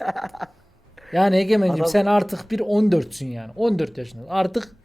Yani Egemen'cim Adam- sen artık bir 14'sün yani. 14 yaşındasın. Artık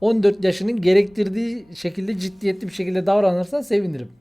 14 yaşının gerektirdiği şekilde ciddiyetli bir şekilde davranırsan sevinirim.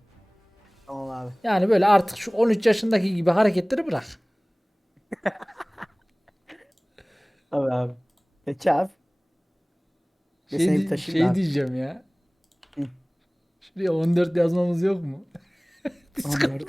Tamam abi. Yani böyle artık şu 13 yaşındaki gibi hareketleri bırak. Abi abi. Peki abi. Şey, bir di- taşıyayım şey abi. diyeceğim ya. Hı. Şuraya 14 yazmamız yok mu? 14.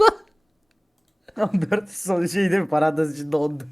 14 son şey değil mi? Parantez içinde 14.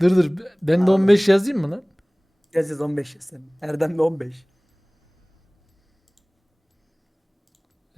Dur dur. Ben de 15 yazayım mı lan? Yaz yaz 15 yaz sen. Erdem de 15.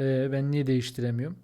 Ee, ben niye değiştiremiyorum?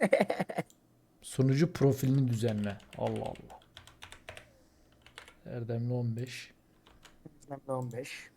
Sunucu profilini düzenle. Allah Allah. Erdemli 15. Erdem de 15.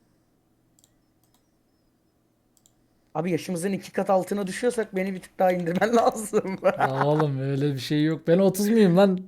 Abi yaşımızın iki kat altına düşüyorsak beni bir tık daha indirmen lazım. Ya oğlum öyle bir şey yok. Ben 30 muyum lan? Cık,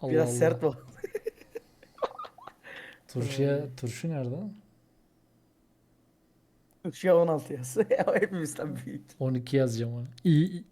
Allah Biraz Allah. sert bu. Turşuya, turşu nerede? Şu an 16 yaz. O Hepimizden büyük. 12 yazacağım onu. İyi. iyi.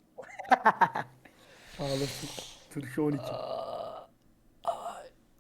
Ağlasın. Turşu 12.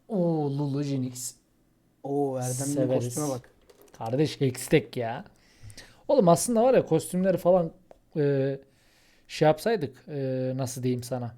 Oo Lulu Jinx. Oo Erdem'in Severiz. kostüme bak. Kardeş Hextech ya. Oğlum aslında var ya kostümleri falan e, şey yapsaydık e, nasıl diyeyim sana.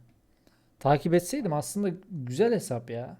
Takip etseydim aslında güzel hesap ya.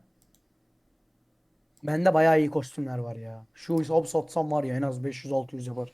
Bende bayağı iyi kostümler var ya. Şu hop satsam var ya en az 500-600 yapar.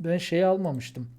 Ben şeyi almamıştım.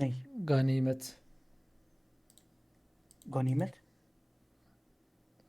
Ney? Ganimet. Ganimet?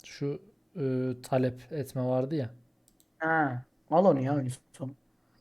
Şu e, talep etme vardı ya. Ha. Al onu ya sonu.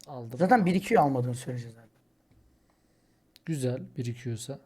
Aldım. Zaten birikiyor almadığın sürece zaten. Güzel birikiyorsa.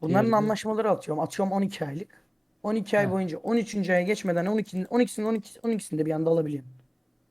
Bunların Diğeri de- anlaşmaları atıyorum. Atıyorum 12 aylık. 12 ay Ha. boyunca boyunca 13. aya geçmeden 12'nin 12'sinin 12 12'sini de bir anda alabiliyorsun.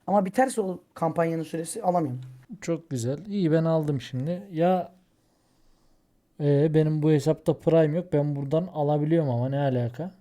Ama biterse o kampanyanın süresi alamıyorum. Çok güzel. İyi ben aldım şimdi. Ya e, benim bu hesapta Prime yok. Ben buradan alabiliyorum ama ne alaka?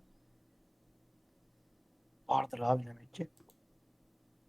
Vardır abi demek ki.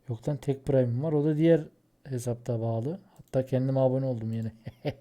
Yoktan tek Prime'im var. O da diğer hesapta bağlı. Hatta kendime abone oldum yine.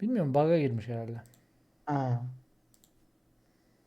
Bilmiyorum bug'a girmiş herhalde. Ha.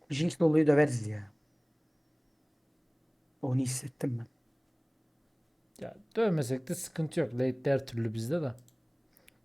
Jinx doluyu döveriz ya. Onu hissettim ben. Ya dövmesek de sıkıntı yok. Late'de her türlü bizde de.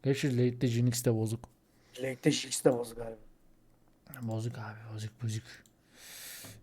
Geçir late'de Jinx de bozuk. Late'de Jinx de bozuk galiba. Bozuk abi bozuk bozuk.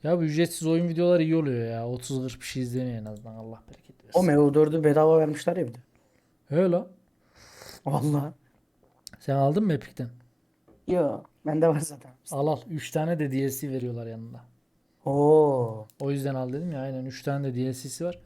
Ya bu ücretsiz oyun videoları iyi oluyor ya. 30-40 bir şey izleniyor en azından. Allah bereket versin. O MO4'ü bedava vermişler ya bir de. Öyle. Vallahi. Sen aldın mı Epic'ten? Yo. Bende var zaten. Al al. 3 tane de DLC veriyorlar yanında. Oo. O yüzden al dedim ya. Aynen 3 tane de DLC'si var.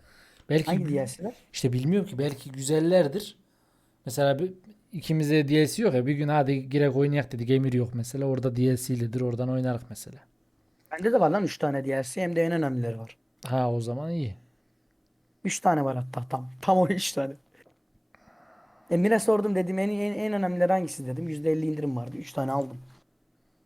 Belki Hangi DLC'ler? İşte bilmiyorum ki. Belki güzellerdir. Mesela bir, ikimizde DLC yok ya. Bir gün hadi girek oynayak dedik. Emir yok mesela. Orada DLC'lidir. Oradan oynarız mesela. Bende de var lan 3 tane DLC hem de en önemlileri var. Ha o zaman iyi. 3 tane var hatta tam. Tam o 3 tane. Emir'e sordum dedim en, en, en önemlileri hangisi dedim. %50 indirim vardı. 3 tane aldım.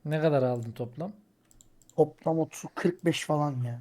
Ne kadar aldın toplam? Toplam 30 45 falan ya.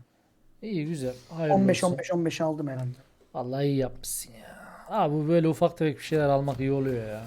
İyi güzel. Hayırlı 15 olsun. 15 15 aldım herhalde. Vallahi iyi yapmışsın ya. Abi bu böyle ufak tefek bir şeyler almak iyi oluyor ya.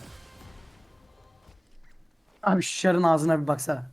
Abi şu şarın ağzına bir baksana.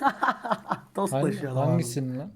Tost Hangi. Hangisinin lan?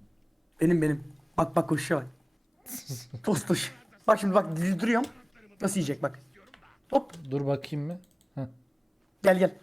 Benim benim. Bak bak ışığı bak. Tost ışığı. Bak şimdi bak duruyorum. Nasıl yiyecek bak. Hop. Dur bakayım mı? Heh. Gel gel.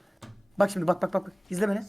Bak şimdi bak bak bak. İzle beni.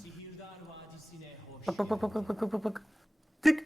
Bak bak bak bak bak bak bak bak. Tık.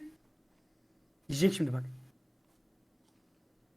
Yiyecek şimdi bak.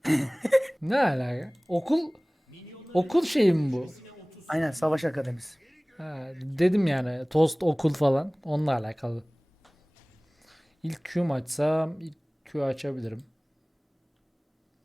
ne alaka? Okul okul şeyi mi bu? Aynen savaş akademisi. Ha, dedim yani tost okul falan onunla alakalı. İlk Q açsam ilk Q açabilirim.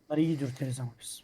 Bunları iyi dürteriz ama biz.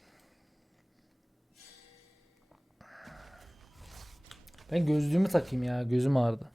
Ben gözlüğümü takayım ya gözüm ağrıdı.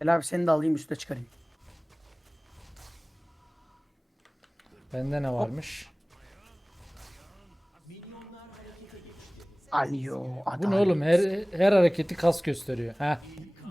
Gel abi seni de alayım üste çıkarayım. Bende ne varmış? Alyo. Bu ne oğlum her her hareketi kas gösteriyor. Ha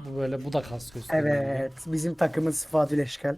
bu böyle bu da kas gösteriyor. Evet. Bizim takımın sıfatı eşkal.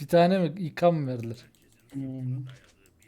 Bir tane mi ikam mı verilir? Hmm.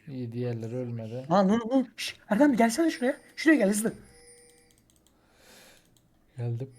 İyi diğerleri ölmedi. Lan lan lan. Şş, Erdem bir gelsene şuraya. Şuraya gel hızlı. Geldim.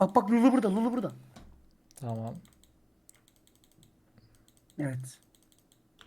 Bak bak Lulu burada Lulu burada. Tamam. Evet.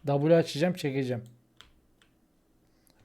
W açacağım çekeceğim.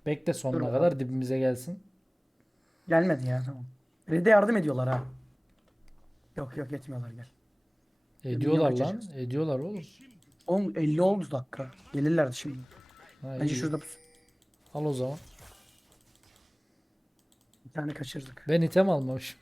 Bekle sonuna Dur kadar dibimize gelsin. Gelmedi ya tamam. Red'e yardım ediyorlar ha. Yok yok etmiyorlar gel. Ediyorlar lan. kaçacağız. Ediyorlar oğlum. Oğlum 50 oldu dakika. Gelirlerdi şimdi. Ha, Bence iyi. şurada pus- Al o zaman. bir tane kaçırdık. Ben item almamışım.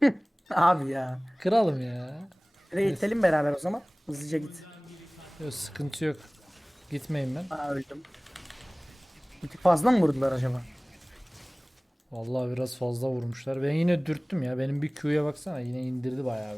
Abi ya. Kralım ya. Nereye itelim beraber o zaman. Hızlıca git. Yok, sıkıntı yok. Gitmeyin ben. Aa öldüm. Bir tık fazla mı vurdular acaba? Vallahi biraz fazla vurmuşlar. Ben yine dürttüm ya. Benim bir Q'ya baksana yine indirdi bayağı.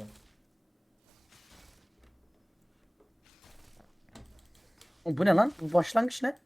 bu ne lan? Bu başlangıç ne?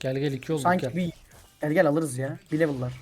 Gel gel iki olduk Sanki gel. bir gel gel alırız ya. Bir level'lar.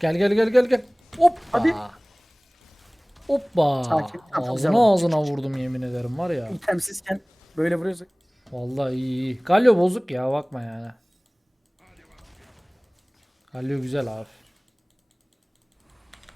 Gel gel gel gel gel. Hoppa. Hadi. Hoppa. Sakin. Tamam, çok güzel Ağzına oldu. ağzına vurdum yemin ederim var ya. İtemsizken böyle vuruyorsak. Vallahi iyi iyi. Galio bozuk ya bakma yani. Galio güzel abi.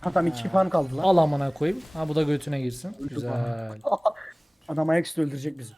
Ha tam iki farm kaldı lan. Al amına koyayım. Ha bu da götüne girsin. Güzel. Adam ayaküstü öldürecek bizi.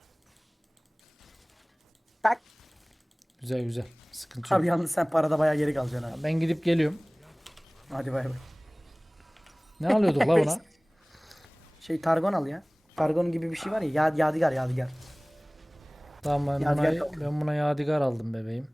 Tak. Güzel güzel. Sıkıntı yok. Abi yalnız sen parada bayağı geri kalacaksın abi. Ben gidip geliyorum. Hadi bay bay. Ne alıyorduk la buna? Şey Targon al ya. Targon gibi bir şey var ya. Yad yadigar yadigar. Tamam ben Yadigar buna, kaldı. ben buna yadigar aldım bebeğim.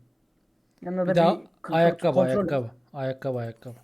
Yanına Bir da daha kontrol- ayakkabı kontrol- ayakkabı. Ayakkabı ayakkabı.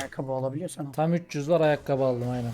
Ayakkabı alabiliyorsan al. Tam 300 var ayakkabı aldım aynen.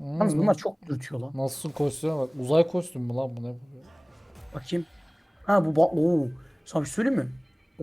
Yalnız Hmm, bunlar çok dürtüyor lan. Nasıl kostüme bak. Uzay kostüm mü lan bu ne? Bakayım. Ha bu ba- Oo. Sana bir şey söyleyeyim mi?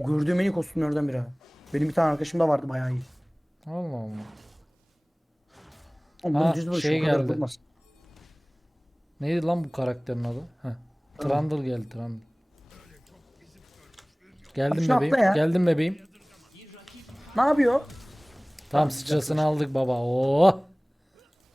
O gördüğüm en iyi kostümlerden biri. ha. Benim bir tane arkadaşım da vardı bayağı iyi. Allah Allah. Oğlum Ha, bunun vuruş şey kadar geldi. vurmaz. Neydi lan bu karakterin adı? Heh. Trundle geldi Trundle. Geldim şunu bebeğim. atla ya. Geldim bebeğim. Ne yapıyor? Tam sıçrasını aldık baba. Oo.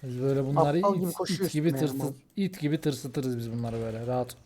Biz böyle bunları Aptal gibi it, koşuyor it gibi ya, mal. it gibi tırsıtırız biz bunları böyle rahat.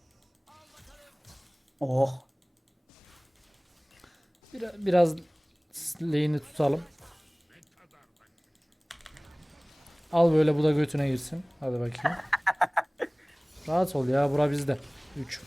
ol. Oh. Biraz, biraz lane'i tutalım. Al böyle bu da götüne girsin. Hadi bakayım. Rahat ol ya bura bizde. 3.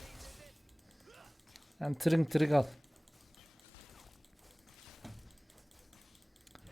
Yani tırın tırık al.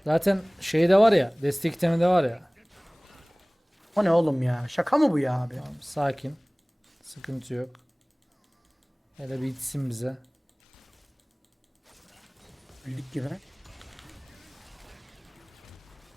Zaten şeyde var ya destek itemi de var ya. O ne oğlum ya? Şaka mı bu ya abi? Tamam, sakin. Sıkıntı yok. Hele bir itsin bize. Bildik gibi.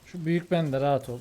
Şu büyük bende rahat ol.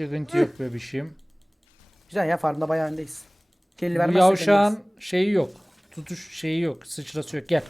Sıkıntı yok bebişim. Güzel ya farmda bayağı öndeyiz. Kelli Bu vermezsek yavşağın öndeyiz. şeyi yok. Tutuş şeyi yok. Sıçrası yok. Gel.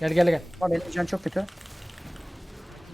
Gel gel gel. Ama benim can çok kötü.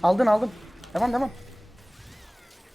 Aldın aldın. Tamam tamam.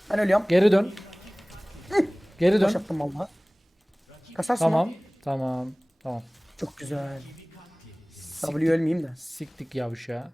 Ben ölüyorum. Geri dön. Geri dön. yaptım valla. Kasarsın Tamam. lan. Tamam. Tamam. Çok güzel. W ölmeyeyim de. Siktik yavşağı.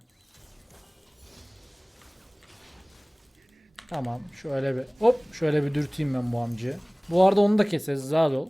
Tamam. Şöyle bir hop şöyle bir dürteyim ben bu amcayı. Bu arada onu da keseriz. Rahat ol.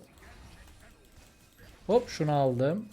Hop şunu aldım.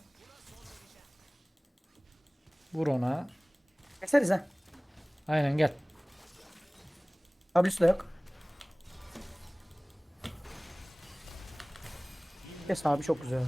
Vur ona. Keseriz ha. Aynen gel. W'su da yok. Kes abi çok güzel.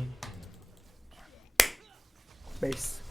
Base.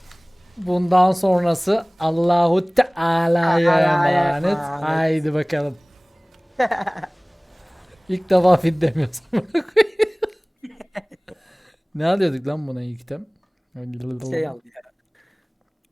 Bundan sonrası Allahu Teala'ya emanet. Haydi bakalım. İlk defa fit demiyorsun. ne alıyorduk lan buna ilk tem? Şey al ya.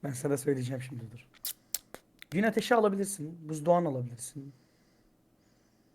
Ben sana söyleyeceğim şimdi dur. Gün ateşi alabilirsin. Buzdoğan alabilirsin.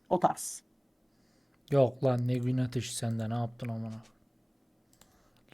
O tarz. Yok lan ne gün ateşi sende ne yaptın amına.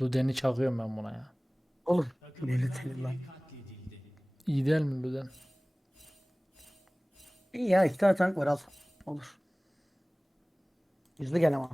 Luden'i çakıyorum ben buna ya. Olur. Neli teli lan. İyi değil mi Luden? İyi ya iki tane tank var al. Olur. Hızlı gel ama.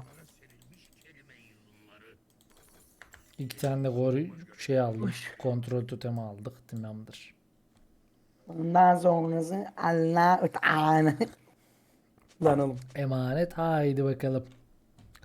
İki tane de koru şey aldım. Kontrol totemi aldık. Tamamdır. Ondan sonrası Allah Teala. Lan oğlum. Emanet haydi bakalım.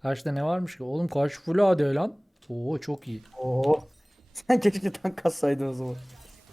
Karşıda ne varmış ki? Oğlum karşı full AD lan. Oo çok iyi. Oo. Sen keşke tank kassaydın o zaman.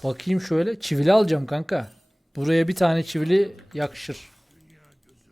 Bakayım şöyle. Çivili alacağım kanka. Buraya bir tane çivili yakışır.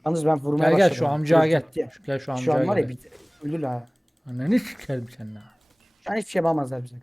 Yalnız ben vurmaya Gel gel başladım. şu amcağa gel. Bitti. Şu- Gel şu Şu an var ya gel. bit ölür ha. Ananı sikerim senin ha. Şu an hiçbir şey yapamazlar bize.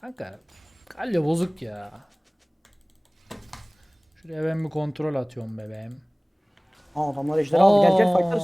Kanka. Kalya bozuk ya. Şuraya ben bir kontrol atıyorum bebeğim. Aa adamlar ejderha aldı. Gel gel fightlarız.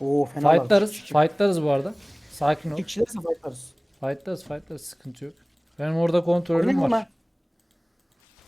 Oo fena. Fightlarız. Fightlarız bu arada. Sakin ol. İki kişilerse fightlarız. Fightlarız. Fightlarız. Sıkıntı yok. Benim orada kontrolüm var. ama.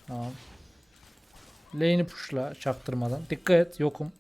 Tamam. Lane'i pushla çaktırmadan. Dikkat et. Yokum.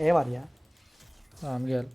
E var ya. Tamam gel.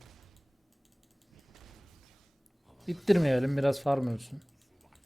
İttirmeyelim. Biraz farm ölsün.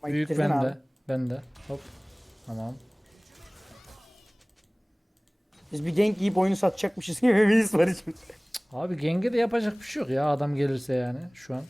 Ama Büyük bende. abi. Bende. Hop. Tamam. Biz bir gank yiyip oyunu satacakmışız gibi bir his var içimde. Abi Genge de yapacak bir şey yok ya adam gelirse yani şu an.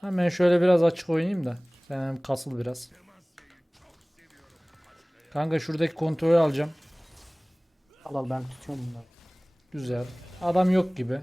Hemen şöyle biraz açık oynayayım da. Sen hem kasıl biraz. Kanka şuradaki kontrolü alacağım. Al al ben tutuyorum bunları. Güzel. Adam yok gibi.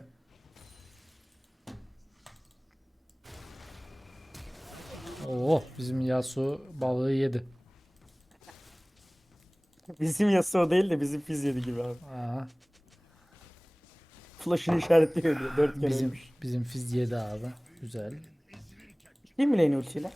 Oh bizim Yasuo balığı yedi. Bizim Yasuo değil de bizim Fizz yedi gibi abi. Aa, Flash'ını işaretliyor diye. Dört kere bizim ölmüş. bizim Fizz yedi abi. Güzel. Değil mi lane ultiyle?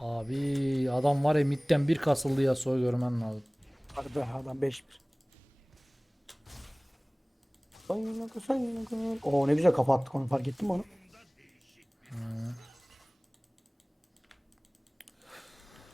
Abi adam var ya midden bir kasıldı Yasuo görmen lazım. Hadi adam 5-1. Oo ne güzel kafa attık onu fark ettin mi onu?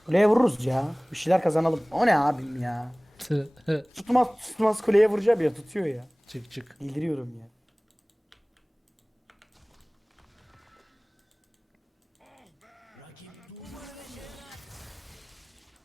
Kuleye vururuz ya. Bir şeyler kazanalım. O ne abim ya? Tutmaz tutmaz kuleye vuracağım ya tutuyor ya. çık çık. Bildiriyorum ya.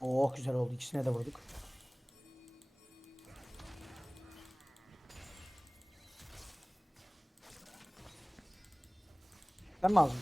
Oh güzel oldu. İkisine de vurduk. Ben mi aldım?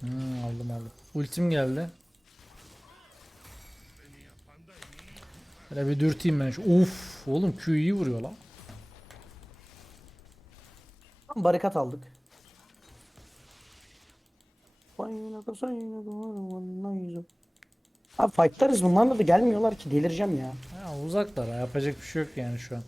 Hmm, aldım aldım. Ultim geldi. Böyle bir dürteyim ben şu. Uf, oğlum Q iyi vuruyor lan. Tam barikat aldık. Abi fightlarız bunlarla da gelmiyorlar ki delireceğim ya. Ya uzaklar yapacak bir şey yok yani şu an.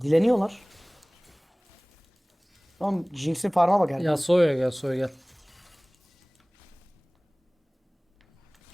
Dileniyorlar. Tamam Jinx'in farma bak Ya soya gel soya gel.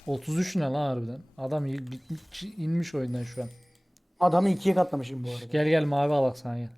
33 ne lan harbiden? Adam bitmiş inmiş oyundan şu an. Adamı ikiye katlamışım bu arada. Gel gel mavi alak sana gel.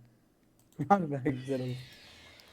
Abi ben güzel oldu.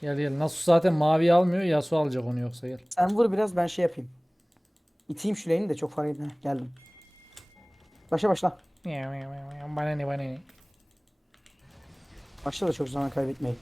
Gel gel. Nasus zaten mavi almıyor. Yasuo alacak onu yoksa gel. Sen vur biraz ben şey yapayım. İteyim şu lane'i de çok fark etme. Geldim. Başla başla. Bana ne bana ne. Başla da çok zaman kaybetmeyelim.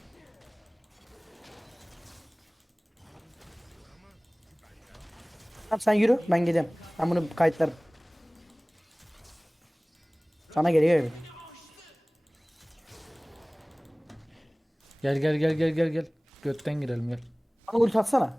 Tamam sen yürü ben gideyim. Ben bunu kayıtlarım. Sana geliyor de. Gel gel gel gel gel gel. Götten girelim gel. Bana ulti atsana.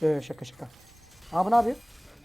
Yo, şaka şaka. Abi ne yapıyor?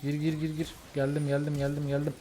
Gir gir gir gir. Geldim geldim geldim geldim.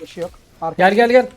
Bir şey yok. Arka. Gel gel gel.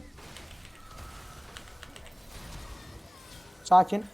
Sakin.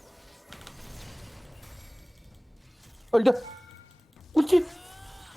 Öldü. Ulti.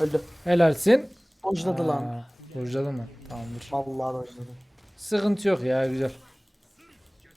Öldü. Helalsin. Dojladı lan. Dojladı mı? Tamamdır. Vallahi dojladı. Sıkıntı yok ya güzel.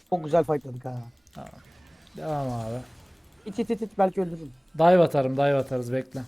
Çok güzel fightladık ha. Devam abi. İt it it it belki öldürürüm. Dive atarım dive atarız bekle.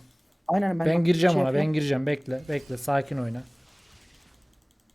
Aynen ben, Ben gireceğim şey ona ben yapıyorum. gireceğim bekle bekle sakin oyna.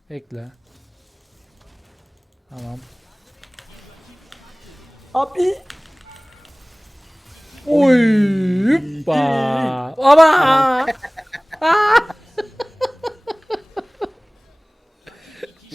Bekle. Tamam. Abi. Oy! Hoppa! Baba!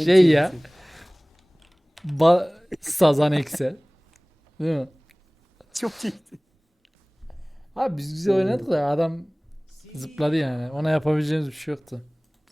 şey ya. Ba Sazan Excel. Değil mi? Çok iyiydi. Abi biz güzel oynadık da adam zıpladı yani. Ona yapabileceğimiz bir şey yoktu.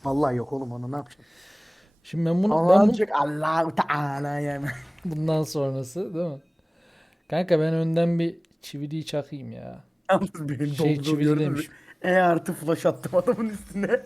Vallahi yok oğlum onu ne yapacağım? Şimdi ben bunu ben bu- Ancak Allah Teala yani. bundan sonrası değil mi? Kanka ben önden bir çiviliği çakayım ya. Yalnız benim Şey, çivili demiş. E artı flash attım adamın üstüne.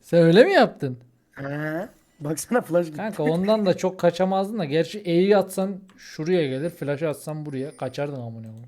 Sen öyle mi yaptın? He. Baksana flash gitti. Kanka ondan da çok kaçamazdın da. Gerçi E'yi atsan şuraya gelir. Flash'ı atsan buraya. Kaçardın amına koyayım.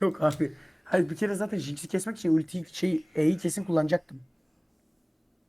Yok abi. Hayır bir kere zaten Jinx'i kesmek için ultiyi şey E'yi kesin kullanacaktım.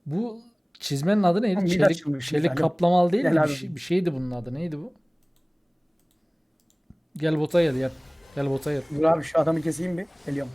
Bu çizmenin adı neydi? Oğlum, mid Çelik, açılmış çelik yani. kaplamalı değil Gel mi? Bir, abi. şey- bir şeydi bunun adı. Neydi bu? Gel bota gel gel. Gel bota gel. Dur abi şu adamı keseyim bir. Geliyorum.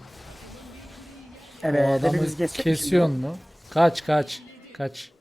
O Evet. adamı hepimiz mi kesiyorsun mu? Kaç kaç. Kaç.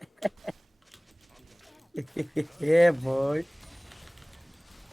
yeah boy.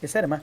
Keserim ha.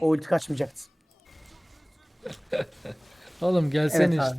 O ulti kaçmayacaktı. Oğlum gelsene Evet işte. abi.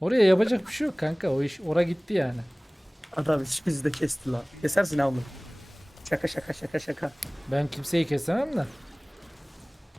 Oraya yapacak bir şey yok kanka. O iş ora gitti yani. Adam hiçbirisi de kesti lan. Kesersin ha onu. Şaka şaka şaka şaka. Ben kimseyi kesemem de.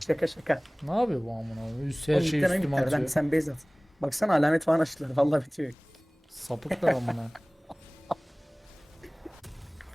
Şaka şaka. Ne yapıyor bu amına? Üst her şey ipten üstüme atıyor. Sen base at. Baksana alamet falan açtılar. Vallahi bitiyor. Sapıklar amına.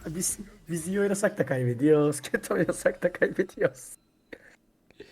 Biz, biz iyi oynasak da kaybediyoruz. Kötü oynasak da kaybediyoruz.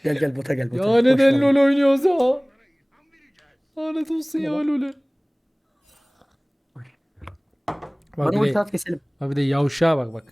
Gel gel bota gel bota. ya neden. LoL oynuyoruz ya? Lanet olsun ya. LoL'e. Bak Bana bir, de, keselim. bak bir de yavşağa bak bak.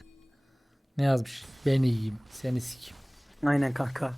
Ne yazmış? Ben iyiyim. Seni sikim. Aynen kanka.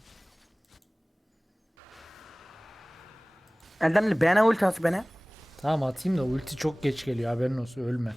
Erdemli bana ulti at bana. Tamam atayım da ulti çok geç geliyor haberin olsun ölme.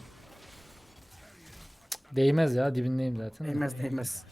Değmez ya dibindeyim zaten. de. Değmez değmez.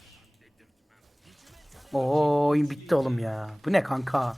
Oo oyun bitti oğlum ya. Bu ne kanka?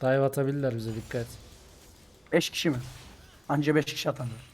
Dive atabilirler bize dikkat. 5 kişi mi? Anca 5 kişi atanır.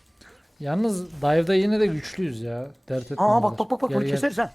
Yalnız dive'da yine de güçlüyüz ya. Dert etme. Aa bak bak bak bak bunu keseriz ha.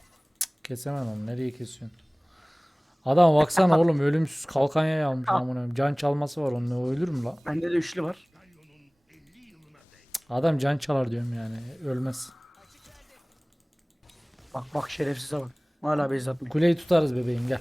Kesemem onu. Nereye kesiyorsun? Adam baksana oğlum ölümsüz kalkanya almış amına. Can çalması var onun. O ölür mü la? Bende de üçlü var. Adam can çalar diyorum yani. Ölmez. Bak bak şerefsize bak. Hala base atmıyor. Kuleyi tutarız bebeğim gel.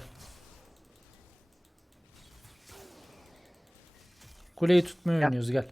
Kuleyi tutmaya Gel. oynuyoruz gel.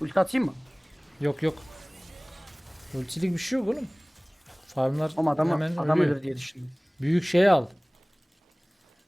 Ulti atayım mı? Yok yok. Ultilik bir şey yok oğlum. Farmlar Ama adam, hemen adam ölüyor. ölür diye düşündüm. Büyük şey al.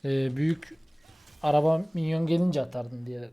Ee, büyük araba minyon gelince atardın diye dedim.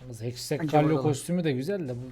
Yalnız Hextech Bence Kallo bakalım. kostümü de güzel de bu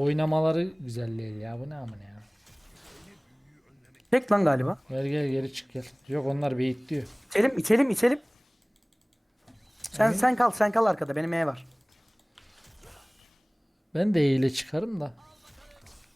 oynamaları güzel değil ya. Bu ne amına ya. Tek lan galiba. Gel gel geri çık gel. Yok onlar bait diyor. İtelim itelim itelim. Sen Abi. sen kal sen kal arkada benim E var. Ben de E ile çıkarım da.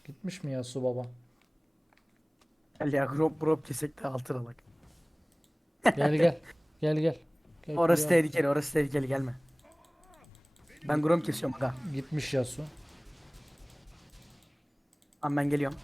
Gitmiş mi ya su baba? Gel ya grop grop kesek de altın alak. Gel gel. Gel gel. gel Orası gel. tehlikeli orası tehlikeli gelme. Ben grom kesiyorum aga. Gitmiş ya su. Ama ben geliyorum.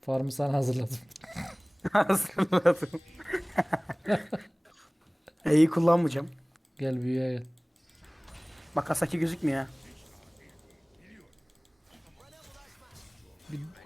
Farmı sana hazırladım. Hazırladım. E'yi kullanmayacağım. Gel büyüye gel. Bak Asaki gözükmüyor ha.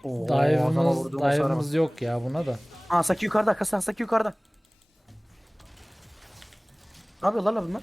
Oo, adama Dive'ımız, vurduğum hasara bak. dive'ımız yok ya buna da. Aa, Asaki yukarıda. Kasa Asaki yukarıda. Ne yapıyorlar la bunlar?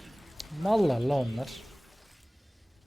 Mallar la onlar.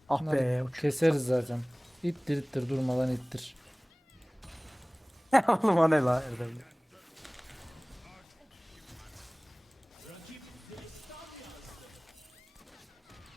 Ah Bunları be. uç- Keseriz zaten. İttir ittir durmadan ittir. Oğlum o ne la Erdem?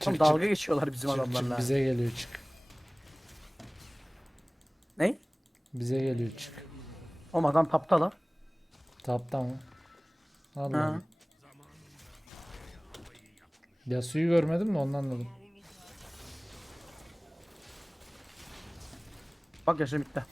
Oğlum Çık, dalga geçiyorlar bizim Çık, çık, adamlarla. bize geliyor çık. Ne? Bize geliyor çık. Oğlum adam tapta la. Tapta mı? Allah. Allah. Yasuo'yu görmedim de ondan dedim. Bak yaşam bitti.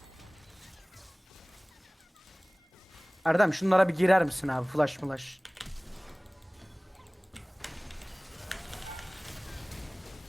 Erdem şunlara bir girer misin abi? Flash flash.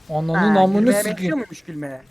Ha, amını gülmeye benziyor sikeyim. muymuş gülmeye?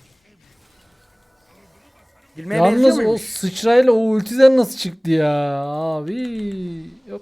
Gülmeye benziyor Yalnız o muymuş? sıçrayla o ultiden nasıl çıktı ya abi? Yok.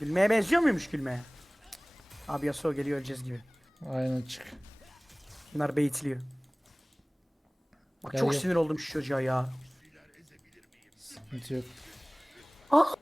Gülmeye benziyor muymuş gülmeye? Abi Yasuo geliyor öleceğiz gibi. Aynen çık. Bunlar baitliyor. Bak Gel, çok gel. sinir oldum şu çocuğa ya. Sıkıntı yok. Ah!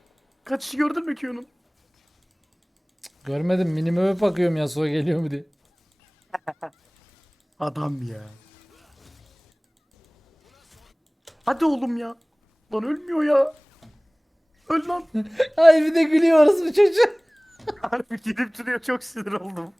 Kaçışı gördün mü Q'nun? Görmedim minimum'e bakıyorum Yasuo geliyor mu diye. Adam ya. Hadi oğlum ya. Lan ölmüyor ya. Öl lan. Ay bir de gülüyoruz bu çocuğu. Harbi gidip duruyor çok sinir oldum.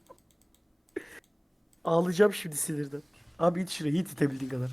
Ağlayacağım şimdi sinirden. Abi it şuraya hit itebildiğin kadar.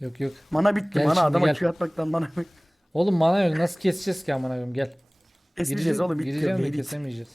Yok yok. Mana bitti Gel mana şimdi, adama gel. Q atmaktan mana Oğlum mana yok. Nasıl keseceğiz ki amına koyayım? Gel. Kesmeyeceğiz oğlum it Gireceğim de kesemeyeceğiz.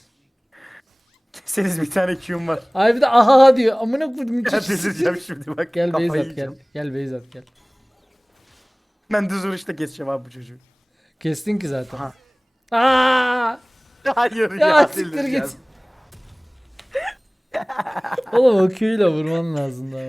Keseriz bir tane Q'm var. Ay bir de aha diyor. Amına koydum. Ya delireceğim şimdi bak. Gel kafayı base at gel. Gel base at gel. Ben düz vuruşta keseceğim abi bu çocuğu. Kestin ki zaten. Aha. Aa! Hayır ya, Ya siktir git. Oğlum o Q'yla vurman lazım daha.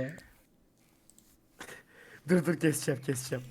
Dur dur keseceğim keseceğim.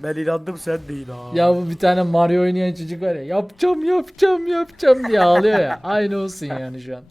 Ben inandım sen değil ha. Ya bu bir tane Mario oynayan çocuk var ya. Yapacağım yapacağım yapacağım diye ağlıyor ya. Aynı olsun yani şu an.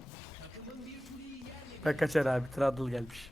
Ben kaçar abi Trundle gelmiş.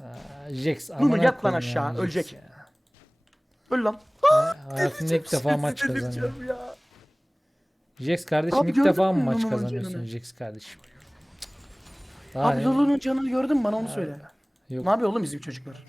Aa, Jax Bunu yat lan koyayım aşağı, Jax ölecek. ya. Öl lan. Ha, Hayatımda ilk defa maç kazanıyor. delireceğim ya. Jax kardeşim Abi ilk gördün defa mı mü maç Lulu'nun kazanıyorsun canını? Jax kardeşim? Daha ne? Lulu'nun canını gördün mü bana onu söyle. Yok. Ne yapıyor oğlum bizim çocuklar?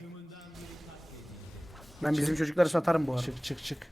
Ben bizim çocukları satarım bu arada. Çık çık çık.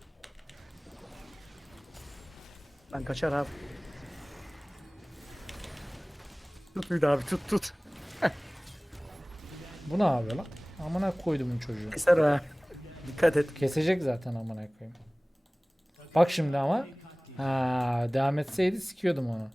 Ben kaçar abi. Tut bir daha abi tut tut. Bu ne yapıyor lan? Amına koydum çocuğu. Keser ha. Dikkat et. Kesecek zaten amına koyayım. Bak şimdi ama. Ha, devam etseydi sikiyordum onu.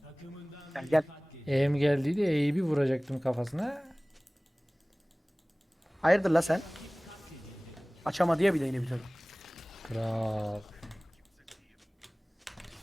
Gel gel. E'm geldiydi E'yi bir vuracaktım kafasına. Hayırdır la sen? Açamadı ya bir de yine bir tane. Kral.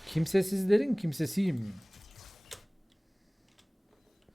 Kimsesizlerin kimsesiyim.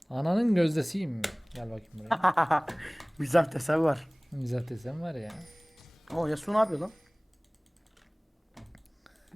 Ananın gözdesiyim. Gel bakayım buraya. Mizah desen var. Mizah desem var ya. O Yasuo ne yapıyor lan?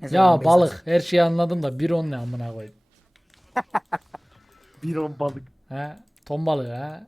Ne Ya zaman balık her şeyi anladım da bir on ne amına koyayım. Bir on balık. Ha? Ton balığı ha?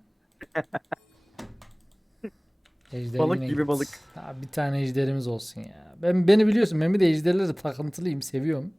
Ejder Balık yine gibi git. balık. Ha, bir tane ejderimiz olsun ya. Ben beni biliyorsun ben bir de ejderlere takıntılıyım seviyorum.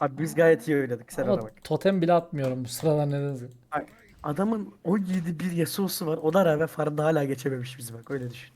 Abi biz gayet iyi oynadık. Sen ona Ama bak. totem bile atmıyorum bu sırada nedense. Bak, Adamın 17 bir Yasuo'su var. Ona rağmen farmda hala geçememiş bizi bak öyle düşün.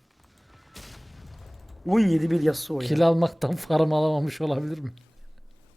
17 bir Yasuo ya. Kill almaktan farm alamamış olabilir mi?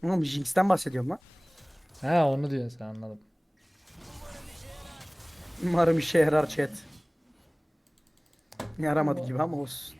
Oğlum Jinx'ten bahsediyorum lan. Ha onu diyorsun sen anladım. Umarım işe yarar chat. Yaramadı gibi ama olsun.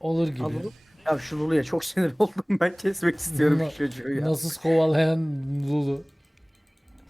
Olur gibi. Al bunu. Ya şu Lulu'ya çok sinir oldum ben kesmek istiyorum Bunu- şu çocuğu ya. Nasıl kovalayan Lulu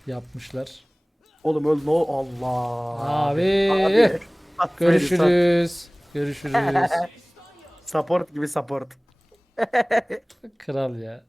yapmışlar. Oğlum öl no Allah. Abi. At beni, Görüşürüz. Görüşürüz. Support gibi support. Kral ya.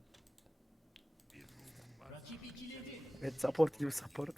Evet support gibi support.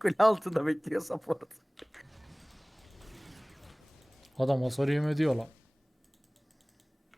Kule altında bekliyor support. Adam hasar yeme diyor lan.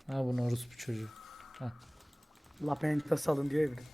Ha bu orospu çocuğu. La penta salın diyor evrim.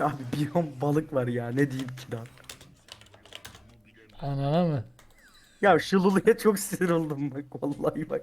Abi bir on balık var ya ne diyeyim ki daha. Anana mı? Ya şu Lulu'ya çok sinir oldum bak vallahi bak.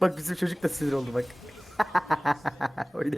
Bak bizim çocuk da sinir oldu bak.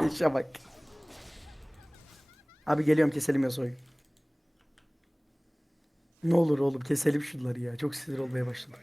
İşe bak. Abi geliyorum keselim Yasuo'yu. Ne olur oğlum keselim şunları ya. Çok sinir olmaya başladım.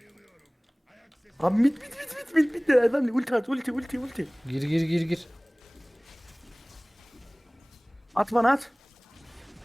Abi mit mit mit mit mit mit adam ulti at ulti ulti ulti. Gir gir gir gir. At bana at.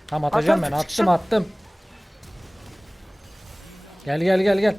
Tamam atacağım At, ben. at, Attım çıkacağım. attım. Gel gel gel gel.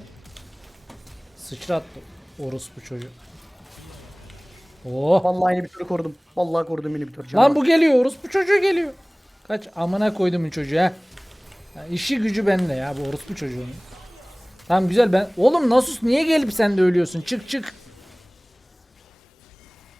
Sıçra attı. Orospu çocuğu. Oh. Vallahi inhibitörü korudum. Vallahi korudum inhibitörü. Lan bu geliyor. Orospu çocuğu geliyor. Kaç amına koydum çocuğu ha. Ya işi gücü bende ya bu orospu çocuğunun. Tamam güzel ben. Oğlum Nasus niye gelip sen de ölüyorsun? Çık çık.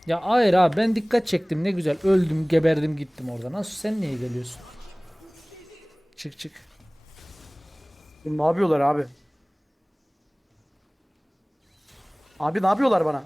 Ya hayır abi ben dikkat çektim ne güzel. Öldüm geberdim gittim orada. Nasus sen niye geliyorsun? Çık çık. Ne yapıyorlar abi? Abi ne yapıyorlar bana?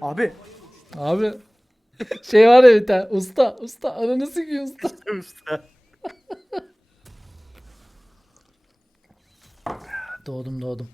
Abi. Abi şey var ya bir tane usta usta ananı sikiyor usta. Usta. Doğdum doğdum.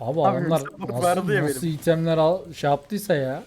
Abi, support nasıl, vardı ya nasıl benim. itemler al, şey yaptıysa ya.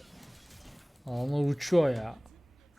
Onlar uçuyor ya.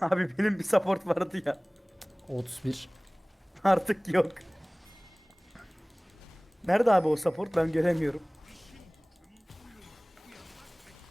Abi benim bir support vardı ya. 31. Artık yok. Nerede abi o support? Ben göremiyorum.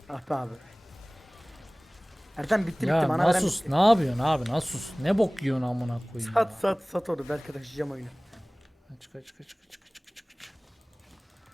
Ah be abi. Erdem bitti Ya bitti. Bana veren Nasus bitti. ne yapıyorsun abi Nasus? Ne bok yiyorsun amına koyayım Sat ya. sat sat onu. Belki taşıyacağım oyunu. Kaç kaç kaç kaç kaç.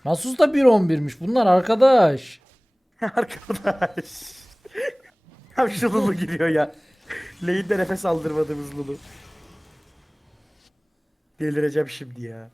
Nasus da 1.11'miş. Bunlar arkadaş. Arkadaş. ya şu Lulu giriyor ya. Lane'de nefes aldırmadığımız Lulu. Delireceğim şimdi ya.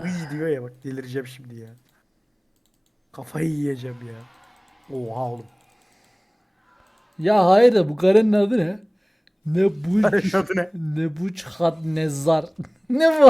Uy diyor ya bak delireceğim şimdi ya. Kafayı yiyeceğim ya. Oha oğlum. Ya hayır da bu karının adı ne? Ne bu Karının adı ne? ne bu hat nezar. ne bu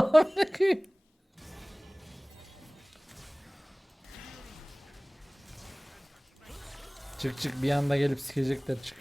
Çık çık bir anda gelip sikecekler çık.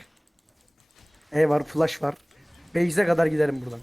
E var flash var. Base'e kadar giderim buradan.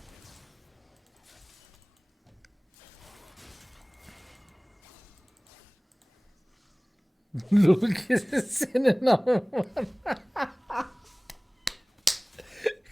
Lul kesin senin amın var.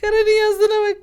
Karanın yazdığına bak.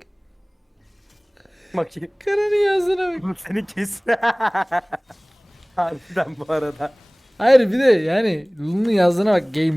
Bakayım. Karanın yazdığına bak. Seni kes. Harbiden bu arada. Hayır bir de yani Lul'un yazdığına bak gay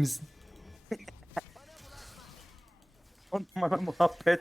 On bana muhabbet.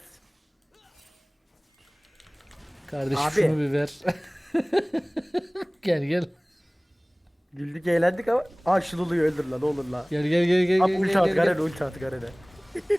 Kardeş Abi. şunu bir ver. gel gel. Güldük eğlendik ama. Lulu'yu öldür lan olur lan. Gel gel gel gel Abi ulti at gel, Garen gel. ulti at Garen'e.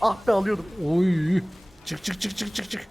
ah be alıyordum. Oy. Çık çık çık çık çık çık.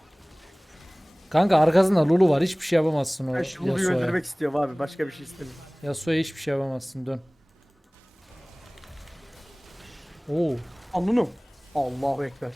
Kanka arkasında Lulu var. Hiçbir şey yapamazsın o Yasuo'ya. öldürmek istiyorum abi. Başka bir şey istemiyorum. Yasuo'ya hiçbir şey yapamazsın. Dön. Oo. Al Lulu. Allahu Ekber.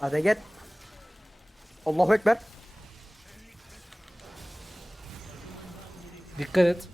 Hadi gel. Allahu Ekber. Dikkat et.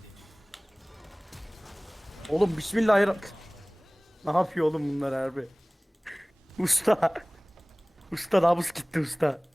Oğlum bismillahirrahmanirrahim. Ne yapıyor oğlum bunlar harbi? Usta. Usta namus gitti usta.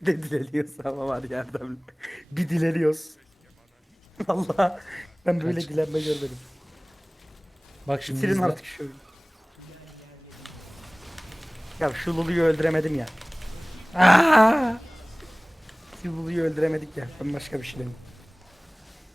Ne dileniyoruz ama var ya Erdem. Bir dileniyoruz. Valla ben böyle Kaç. dilenme görmedim. Bak şimdi Bitirin izle. artık şöyle. Ya şu Lulu'yu öldüremedim ya. Aa! Şu Lulu'yu öldüremedik ya. Ben başka bir şey.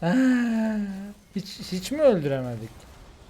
Aa! Hiç hiç mi öldüremedik?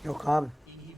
Yok abi.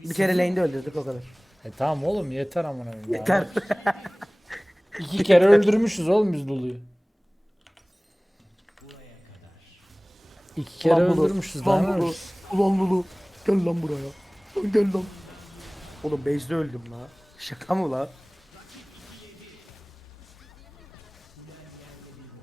Bir kere lane'de öldürdük o kadar. E tamam oğlum yeter amına koyayım. ya. Yeter. İki kere öldürmüşüz oğlum biz Lulu'yu. İki kere Ulan Lulu, öldürmüşüz daha Ulan ne Lulu. var? Ulan Lulu. Gel lan buraya. Lan Gel lan. Oğlum base'de öldüm la. Şaka mı la?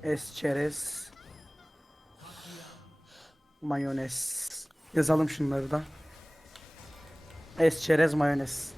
Es çerez. Mayonez. Yazalım şunları da. Es çerez mayonez.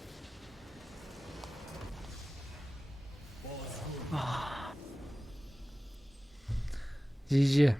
GG.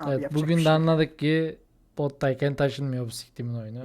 Abi Evet bugün de şey anladık ki bottayken taşınmıyor bu siktimin oyunu.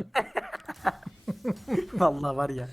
Vallahi var ya.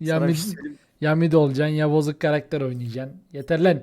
ya mid, şey ya mid olacaksın ya bozuk karakter oynayacaksın. Yeter lan.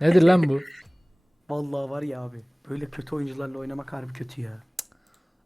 Nedir lan bu? Vallahi var ya abi. Böyle kötü oyuncularla oynamak harbi kötü ya.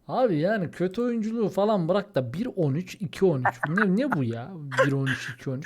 Abi yani kötü oyunculuğu falan bırak da 1-13, 2-13. Ne, ne bu ya? 1-13, 2-13.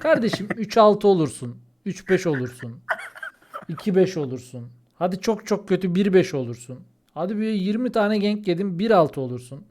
Kardeşim 3-6 olursun. 3-5 olursun. 2-5 olursun. Hadi çok çok kötü 1-5 olursun. Hadi bir 20 tane gank yedin 1-6 olursun.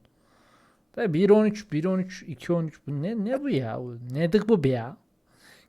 Tabii 1-13, 1-13, 2-13. Bu ne, ne bu ya? Nedir bu be ya?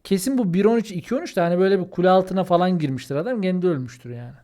Kesin bu 1-13, 2-13 de hani böyle bir kule altına falan girmiştir adam. Kendi ölmüştür yani.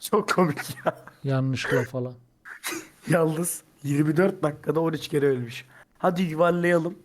Çok komik ya. Yanlışlıkla falan. Yalnız 24 dakikada 13 kere ölmüş. Hadi yuvarlayalım.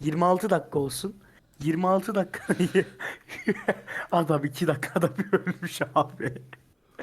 26 dakika olsun. 26 dakikayı adam 2 dakikada bir ölmüş abi.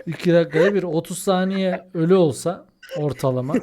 2 dakikada bir 30 saniye ölü olsa ortalama.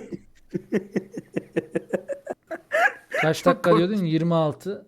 Kaç dakika diyordun? 26.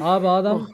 Abi adam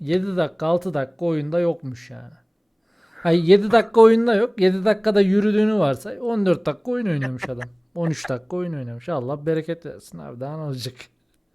7 dakika 6 dakika oyunda yokmuş yani. Hayır 7 dakika oyunda yok. 7 dakikada yürüdüğünü varsay 14 dakika oyun oynamış adam. 13 dakika oyun oynamış. Allah bereket versin abi daha ne olacak?